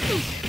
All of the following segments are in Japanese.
Oh,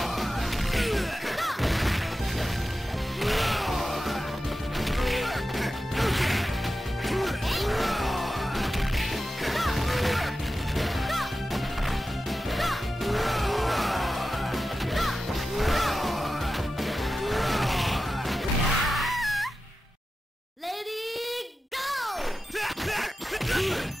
Yeah!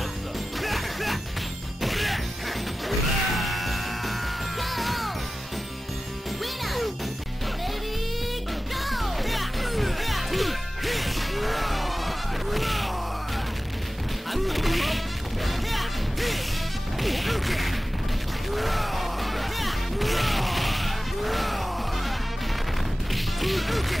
受け。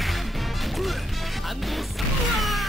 反応するわ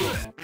Ugh!